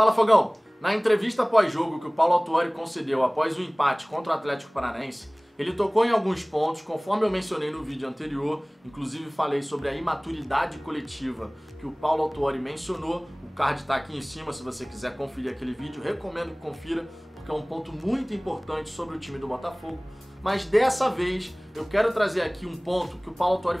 Fala Fogão! Na entrevista pós-jogo que o Paulo Autuori concedeu após o empate contra o Atlético Paranaense, ele tocou em alguns pontos, conforme eu mencionei no vídeo anterior, inclusive falei sobre a imaturidade coletiva que o Paulo Autuori mencionou. O card está aqui em cima se você quiser conferir aquele vídeo, recomendo que confira, porque é um ponto muito importante sobre o time do Botafogo. Mas dessa vez eu quero trazer aqui um ponto que o Paulo Autuori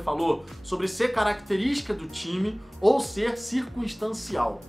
falou sobre ser característica do time ou ser circunstancial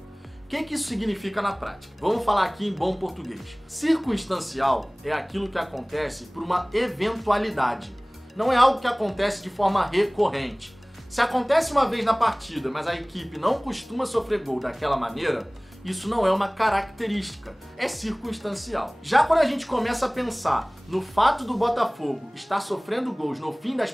que, que isso significa na prática? Vamos falar aqui em bom português. Circunstancial é aquilo que acontece por uma eventualidade. Não é algo que acontece de forma recorrente. Se acontece uma vez na partida, mas a equipe não costuma sofrer gol daquela maneira, isso não é uma característica, é circunstancial. Já quando a gente começa a pensar no fato do Botafogo estar sofrendo gols no fim das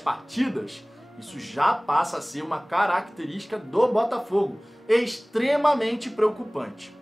partidas, isso já passa a ser uma característica do Botafogo, extremamente preocupante.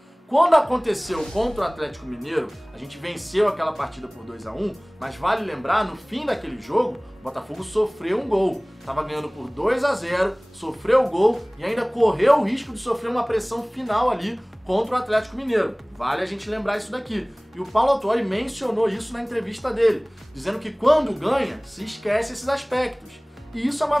Quando aconteceu contra o Atlético Mineiro, a gente venceu aquela partida por 2 a 1 mas vale lembrar, no fim daquele jogo, o Botafogo sofreu um gol. Estava ganhando por 2 a 0 sofreu o gol e ainda correu o risco de sofrer uma pressão final ali contra o Atlético Mineiro. Vale a gente lembrar isso daqui. E o Paulo Autori mencionou isso na entrevista dele, dizendo que quando ganha, se esquece esses aspectos. E isso é uma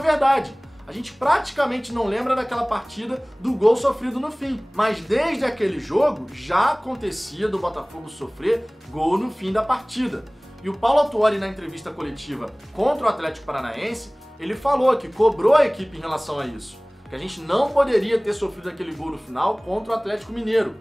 verdade. A gente praticamente não lembra daquela partida do gol sofrido no fim. Mas desde aquele jogo já acontecia do Botafogo sofrer gol no fim da partida. E o Paulo Autuori, na entrevista coletiva contra o Atlético Paranaense, ele falou que cobrou a equipe em relação a isso. Que a gente não poderia ter sofrido aquele gol no final contra o Atlético Mineiro.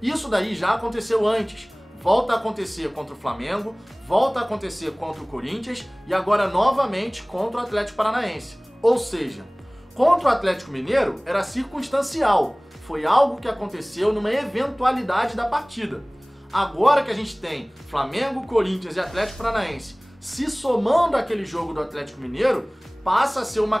Isso daí já aconteceu antes volta a acontecer contra o Flamengo, volta a acontecer contra o Corinthians e agora novamente contra o Atlético Paranaense. Ou seja, contra o Atlético Mineiro era circunstancial, foi algo que aconteceu numa eventualidade da partida. Agora que a gente tem Flamengo, Corinthians e Atlético Paranaense se somando àquele jogo do Atlético Mineiro, passa a ser uma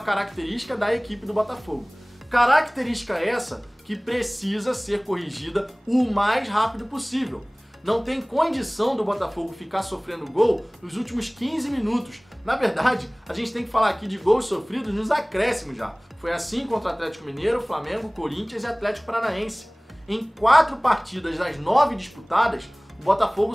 característica da equipe do Botafogo. Característica essa que precisa ser corrigida o mais rápido possível. Não tem condição do Botafogo ficar sofrendo gol nos últimos 15 minutos. Na verdade, a gente tem que falar aqui de gols sofridos nos acréscimos já. Foi assim contra Atlético Mineiro, Flamengo, Corinthians e Atlético Paranaense. Em quatro partidas das nove disputadas, o Botafogo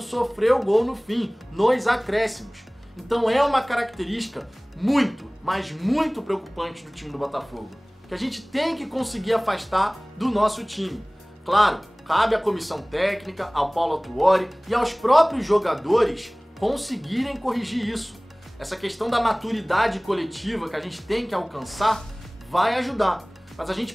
sofreu gol no fim, nos acréscimos. Então é uma característica muito, mas muito preocupante do time do Botafogo, que a gente tem que conseguir afastar do nosso time. Claro, cabe à comissão técnica, ao Paulo Tuori e aos próprios jogadores conseguirem corrigir isso. Essa questão da maturidade coletiva que a gente tem que alcançar vai ajudar. Mas a gente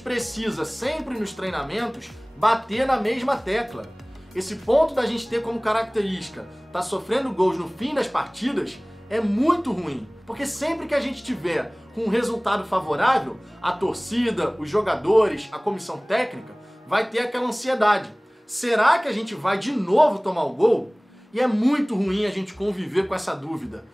precisa sempre nos treinamentos bater na mesma tecla. Esse ponto da gente ter como característica tá sofrendo gols no fim das partidas é muito ruim. Porque sempre que a gente tiver com um resultado favorável, a torcida, os jogadores, a comissão técnica vai ter aquela ansiedade. Será que a gente vai de novo tomar o gol? E é muito ruim a gente conviver com essa dúvida.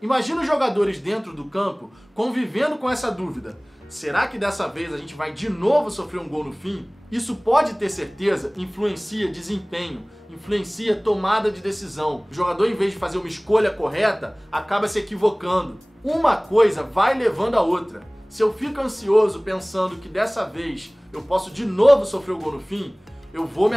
Imagina os jogadores dentro do campo convivendo com essa dúvida. Será que dessa vez a gente vai de novo sofrer um gol no fim? Isso pode ter certeza influencia desempenho, influencia tomada de decisão. O jogador, em vez de fazer uma escolha correta, acaba se equivocando. Uma coisa vai levando a outra. Se eu fico ansioso pensando que dessa vez eu posso de novo sofrer o gol no fim, eu vou me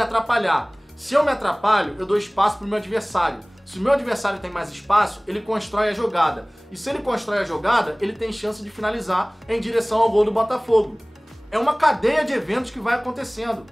atrapalhar. Se eu me atrapalho, eu dou espaço para o meu adversário. Se o meu adversário tem mais espaço, ele constrói a jogada. E se ele constrói a jogada, ele tem chance de finalizar em direção ao gol do Botafogo. É uma cadeia de eventos que vai acontecendo.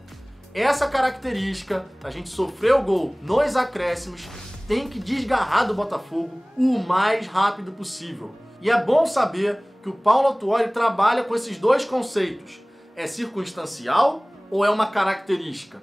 Essa característica, a gente sofrer o gol nos acréscimos, tem que desgarrar do Botafogo o mais rápido possível. E é bom saber que o Paulo Autuori trabalha com esses dois conceitos é circunstancial ou é uma característica?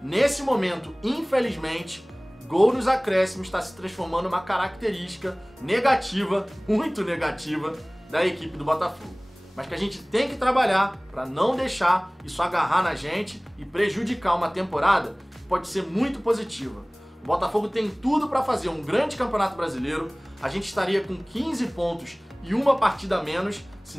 Nesse momento, infelizmente, gol nos acréscimos está se transformando uma característica negativa, muito negativa, da equipe do Botafogo. Mas que a gente tem que trabalhar para não deixar isso agarrar na gente e prejudicar uma temporada que pode ser muito positiva. O Botafogo tem tudo para fazer um grande campeonato brasileiro. A gente estaria com 15 pontos e uma partida a menos se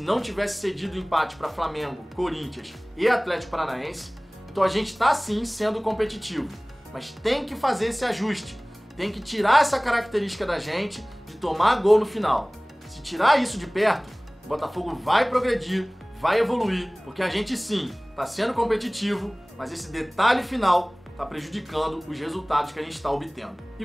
não tivesse cedido empate para Flamengo, Corinthians e Atlético Paranaense. Então a gente está sim sendo competitivo, mas tem que fazer esse ajuste, tem que tirar essa característica da gente de tomar gol no final. Se tirar isso de perto, o Botafogo vai progredir, vai evoluir, porque a gente sim está sendo competitivo, mas esse detalhe final está prejudicando os resultados que a gente está obtendo. E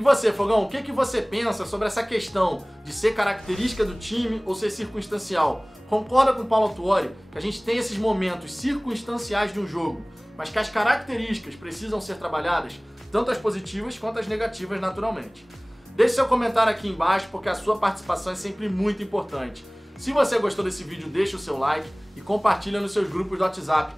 você, Fogão, o que, que você pensa sobre essa questão de ser característica do time ou ser circunstancial? Concorda com o Paulo Tuori que a gente tem esses momentos circunstanciais de um jogo, mas que as características precisam ser trabalhadas, tanto as positivas quanto as negativas, naturalmente. Deixe seu comentário aqui embaixo, porque a sua participação é sempre muito importante. Se você gostou desse vídeo, deixe o seu like e compartilha nos seus grupos do WhatsApp.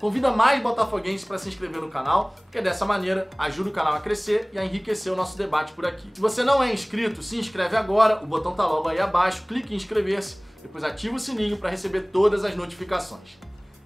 Convida mais botafoguenses para se inscrever no canal, porque dessa maneira ajuda o canal a crescer e a enriquecer o nosso debate por aqui. Se você não é inscrito, se inscreve agora, o botão tá logo aí abaixo, clique em inscrever-se, depois ativa o sininho para receber todas as notificações.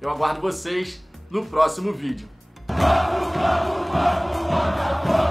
Eu aguardo vocês no próximo vídeo. Vamos, vamos, vamos,